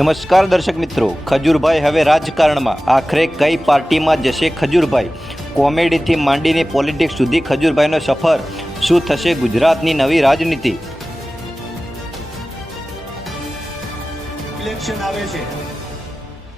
નમસ્કાર દર્શક મિત્રો, ખજૂરભાઈ હવે રાજકારણમાં. આખરે કઈ પાર્ટીમાં જશે ખજૂરભાઈ? કોમેડીથી માંડીને પોલિટિક્સ સુધી ખજૂરભાઈનો સફર. શું થશે ગુજરાતની નવી રાજનીતિ?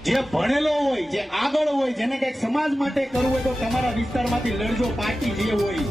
જે ભણેલો હોય, જે આગળ હોય, જેને કંઈક સમાજ માટે કરવું હોય તો તમારા વિસ્તારમાંથી લડજો, પાર્ટી જે હોય.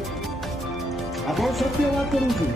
આ બહુ સત્ય વાત કરું છું.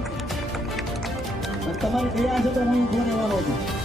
તમારી દયા છે તો હું ઊભો રહેવાનો છું.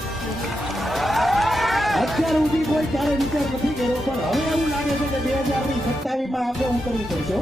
અત્યાર સુધી કોઈ ક્યારે વિચાર નથી કર્યો, પણ હવે એવું લાગે છે કે બે હજારની સત્તાવીસમાં આપણે હું કરી શકશો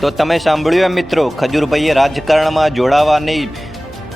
તો તમે સાંભળ્યું મિત્રો, ખજૂરભાઈએ રાજકારણમાં જોડાવાની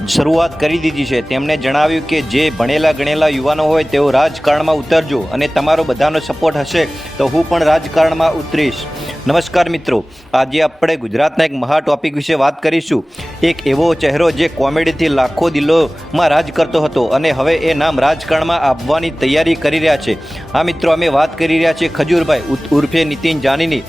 શરૂઆત કરી દીધી છે. તેમણે જણાવ્યું કે જે ભણેલા ગણેલા યુવાનો હોય તેઓ રાજકારણમાં ઉતરજો અને તમારો બધાનો સપોર્ટ હશે તો હું પણ રાજકારણમાં ઉતરીશ. નમસ્કાર મિત્રો, આજે આપણે ગુજરાતના એક મહા ટોપિક વિશે વાત કરીશું. એક એવો ચહેરો જે કોમેડીથી લાખો દિલોમાં રાજ કરતો હતો અને હવે એ નામ રાજકારણમાં આવવાની તૈયારી કરી રહ્યા છે. આ મિત્રો, અમે વાત કરી રહ્યા છીએ ખજૂરભાઈ ઉર્ફે નીતિન જાનીની.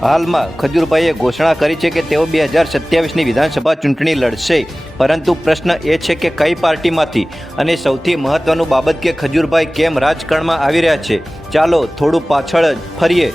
હાલમાં ખજૂરભાઈએ ઘોષણા કરી છે કે તેઓ બે હજાર સત્યાવીસની વિધાનસભા ચૂંટણી લડશે. પરંતુ પ્રશ્ન એ છે કે કઈ પાર્ટીમાંથી? અને સૌથી મહત્વનું બાબત કે ખજૂરભાઈ કેમ રાજકારણમાં આવી રહ્યા છે? ચાલો થોડું પાછળ ફરીએ.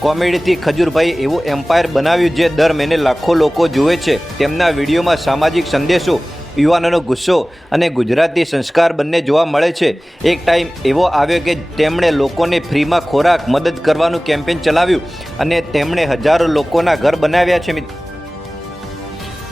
કોમેડીથી ખજૂરભાઈ એવું એમ્પાયર બનાવ્યું જે દર મહિને લાખો લોકો જુએ છે. તેમના વિડીયોમાં સામાજિક સંદેશો યુવાનોનો ગુસ્સો અને ગુજરાતી સંસ્કાર બંને જોવા મળે છે. એક ટાઈમ એવો આવ્યો કે તેમણે લોકોને ફ્રીમાં ખોરાક, મદદ કરવાનું કેમ્પેન ચલાવ્યું અને તેમણે હજારો લોકોના ઘર બનાવ્યા છે મિત્ર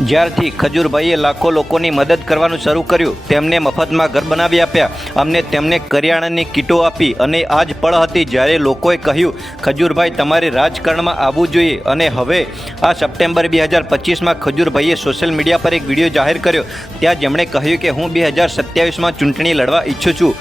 જ્યારથી ખજૂરભાઈએ લાખો લોકોની મદદ કરવાનું શરૂ કર્યું, તેમને મફતમાં ઘર બનાવી આપ્યા. અમને તેમને કરિયાણાની કીટો આપી અને આ જ પળ હતી જ્યારે લોકોએ કહ્યું, ખજૂરભાઈ, તમારે રાજકારણમાં આવવું જોઈએ. અને હવે, આ સપ્ટેમ્બર બે હજાર પચીસમાં ખજૂરભાઈએ સોશિયલ મીડિયા પર એક વીડિયો જાહેર કર્યો. ત્યાં જેમણે કહ્યું કે, હું બે હજાર સત્યાવીસમાં ચૂંટણી લડવા ઈચ્છું છું.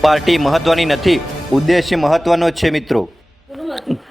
પાર્ટી મહત્ત્વની નથી, ઉદ્દેશ્ય મહત્ત્વનો છે, મિત્રો.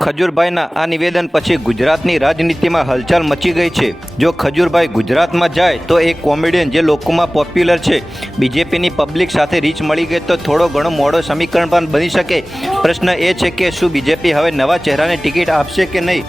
ખજૂરભાઈના આ નિવેદન પછી ગુજરાતની રાજનીતિમાં હલચલ મચી ગઈ છે. જો ખજૂરભાઈ ગુજરાતમાં જાય તો એ કોમેડિયન જે લોકોમાં પોપ્યુલર છે, બીજેપીની પબ્લિક સાથે રીચ મળી ગઈ તો થોડો ઘણો મોડો સમીકરણ પણ બની શકે. પ્રશ્ન એ છે કે શું બીજેપી હવે નવા ચહેરાને ટિકિટ આપશે કે નહીં?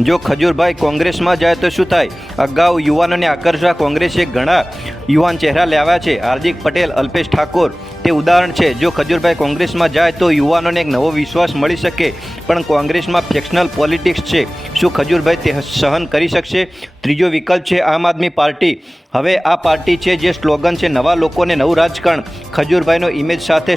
જો ખજૂરભાઈ કોંગ્રેસમાં જાય તો શું થાય? અગાઉ યુવાનોને આકર્ષવા કોંગ્રેસે ઘણા યુવાન ચહેરા લાવ્યા છે. હાર્દિક પટેલ, અલ્પેશ ઠાકોર, તે ઉદાહરણ છે. જો ખજૂરભાઈ કોંગ્રેસમાં જાય તો યુવાનોને એક નવો વિશ્વાસ મળી શકે. પણ કોંગ્રેસમાં ફેક્શનલ પોલિટિક્સ છે. શું ખજૂરભાઈ તે સહન કરી શકશે? ત્રીજો વિકલ્પ છે આમ આદમી પાર્ટી. હવે આ પાર્ટી છે જે સ્લોગન છે, નવા લોકોને નવું રાજકારણ. ખજૂરભાઈનો ઇમેજ સાથે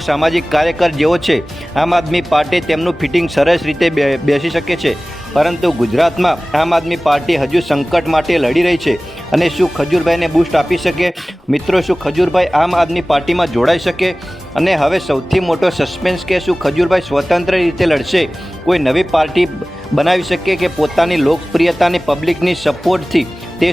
સામાજિક કાર્યકર જેવો છે. આમ આદમી પાર્ટી તેમનું ફિટિંગ સરસ રીતે બેસી શકે છે. પરંતુ ગુજરાતમાં આમ આદમી પાર્ટી હજુ સંકટ માટે લડી રહી છે. અને શું ખજૂરભાઈને બૂસ્ટ આપી શકે? મિત્રો, શું ખજૂરભાઈ આમ આદમી પાર્ટીમાં જોડાઈ શકે? અને હવે સૌથી મોટો સસ્પેન્સ કે શું ખજૂરભાઈ સ્વતંત્ર રીતે લડશે? કોઈ નવી પાર્ટી બનાવી શકે કે પોતાની લોકપ્રિયતાની પબ્લિકની સપોર્ટથી તે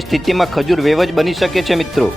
સ્થિતિમાં ખજૂર વેવ જ બની શકે છે, મિત્રો?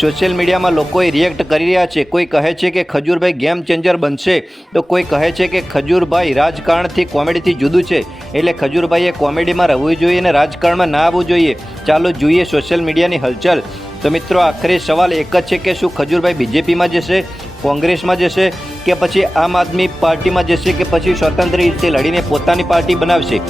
સોશિયલ મીડિયામાં લોકોએ રિએક્ટ કરી રહ્યા છે. કોઈ કહે છે કે ખજૂરભાઈ ગેમ ચેન્જર બનશે, તો કોઈ કહે છે કે ખજૂરભાઈ રાજકારણથી કોમેડીથી જુદું છે. એટલે ખજૂરભાઈએ કોમેડીમાં રહેવું જોઈએ અને રાજકારણમાં ના આવવું જોઈએ. ચાલો જોઈએ સોશિયલ મીડિયાની હલચલ. તો મિત્રો, આખરે સવાલ એક જ છે કે શું ખજૂરભાઈ બીજેપીમાં જશે, કોંગ્રેસમાં જશે, કે પછી આમ આદમી પાર્ટીમાં જશે, કે પછી સ્વતંત્ર રીતે લડીને પોતાની પાર્ટી બનાવશે?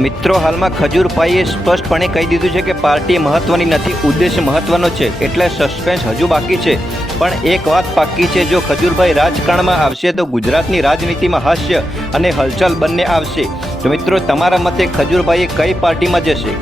મિત્રો, હાલમાં ખજૂરભાઈએ સ્પષ્ટપણે કહી દીધું છે કે પાર્ટી મહત્વની નથી ઉદ્દેશ્ય મહત્વનો છે, એટલે સસ્પેન્સ હજુ બાકી છે. પણ એક વાત પાકી છે, જો ખજૂરભાઈ રાજકારણમાં આવશે તો ગુજરાતની રાજનીતિમાં હાસ્ય અને હલચલ બંને આવશે. તો મિત્રો, તમારા મતે ખજૂરભાઈએ કઈ પાર્ટીમાં જશે?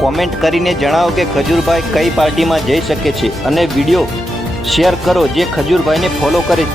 કોમેન્ટ કરીને જણાવો કે ખજૂરભાઈ કઈ પાર્ટીમાં જઈ શકે છે અને વીડિયો શેર કરો જે ખજૂરભાઈને ફોલો કરે.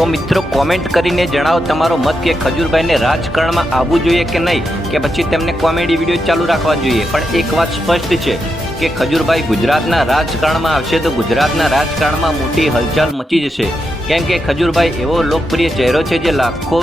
તો મિત્રો કોમેન્ટ કરીને જણાવો તમારો મત કે ખજૂરભાઈને રાજકારણમાં આવવું જોઈએ કે નહીં? કે પછી તેમને કોમેડી વીડિયો ચાલુ રાખવા જોઈએ? પણ એક વાત સ્પષ્ટ છે કે ખજૂરભાઈ ગુજરાતના રાજકારણમાં આવશે તો ગુજરાતના રાજકારણમાં મોટી હલચલ મચી જશે. કેમ કે ખજૂરભાઈ એવો લોકપ્રિય ચહેરો છે જે લાખો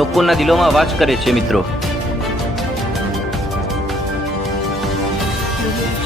લોકોના દિલોમાં વાસ કરે છે મિત્રો.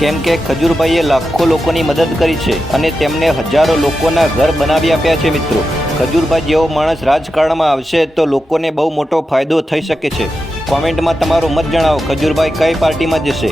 કેમ કે ખજૂરભાઈએ લાખો લોકોની મદદ કરી છે અને તેમને હજારો લોકોના ઘર બનાવી આપ્યા છે મિત્રો. ખજૂરભાઈ જેવો માણસ રાજકારણમાં આવશે તો લોકોને બહુ મોટો ફાયદો થઈ શકે છે. કોમેન્ટમાં તમારો મત જણાવો. ખજૂરભાઈ કઈ પાર્ટીમાં જશે?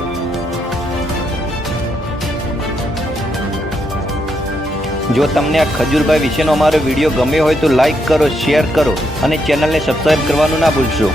જો તમને આ ખજૂરભાઈ વિશેનો અમારો વીડિયો ગમ્યો હોય તો લાઈક કરો, શેર કરો અને ચેનલને સબસ્ક્રાઈબ કરવાનું ના ભૂલશો.